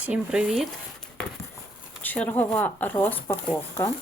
Всім привіт! Чергова розпаковка.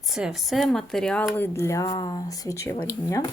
Це все матеріали для свічеваріння.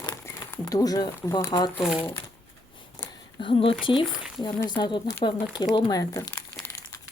Дуже багато гнотів. Я не знаю, тут, напевно, кілометр.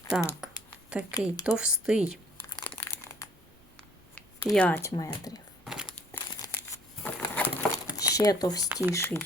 Так, такий товстий 5 метрів. Ще товстіший.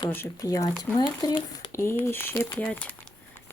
Теж 5 метрів і ще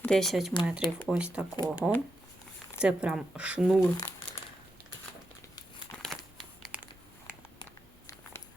5-10 метрів ось такого. Це прям шнур.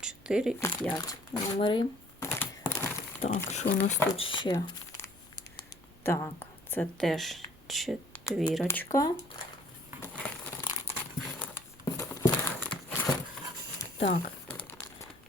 4 і 5 номери. Так, що у нас тут ще? Так, це теж четвірочка. Так,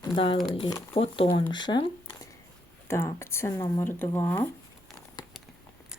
далі потонше. Так, це номер 2.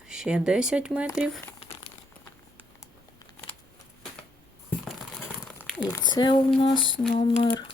Ще 10 метрів. І це у нас номер.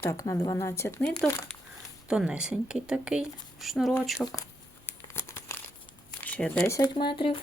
Так, на 12 ниток. Тонесенький такий шнурочок. Ще 10 метрів.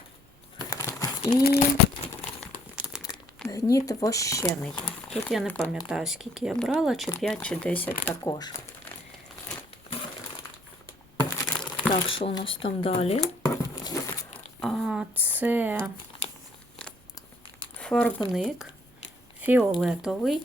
І гніт вощений. Тут я не пам'ятаю, скільки я брала, чи 5, чи 10 також. Так, що у нас там далі? А це фарбник фіолетовий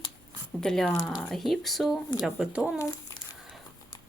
для гіпсу, для бетону.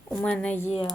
У мене є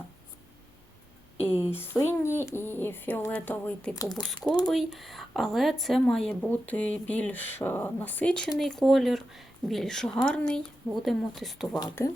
і синій, і фіолетовий, типу бусковий, але це має бути більш насичений колір, більш гарний. Будемо тестувати.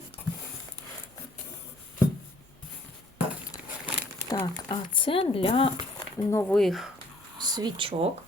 Так, а це для нових свічок.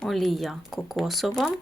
Олія кокосова.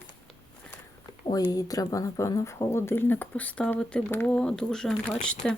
Ой, її треба, напевно, в холодильник поставити, бо дуже, бачите,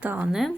тане.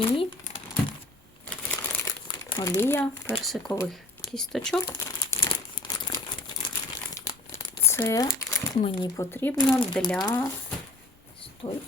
І олія персикових кісточок. Це мені потрібно для. Стой.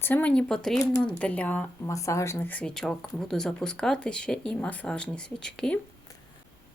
Це мені потрібно для масажних свічок. Буду запускати ще і масажні свічки.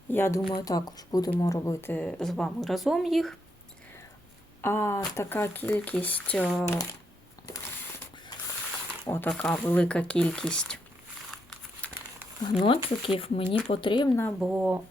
Я думаю, також будемо робити з вами разом їх. А така кількість, о, отака велика кількість гнотиків мені потрібна, бо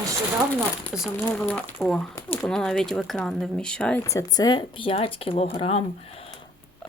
нещодавно замовила, о, воно навіть в екран не вміщається. Це 5 кг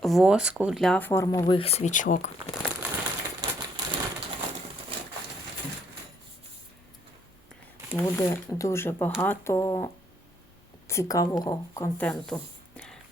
воску для формових свічок. Буде дуже багато цікавого контенту.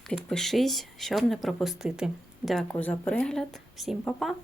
Підпишись, щоб не пропустити. Дякую за перегляд. Всім па-па!